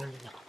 なんだ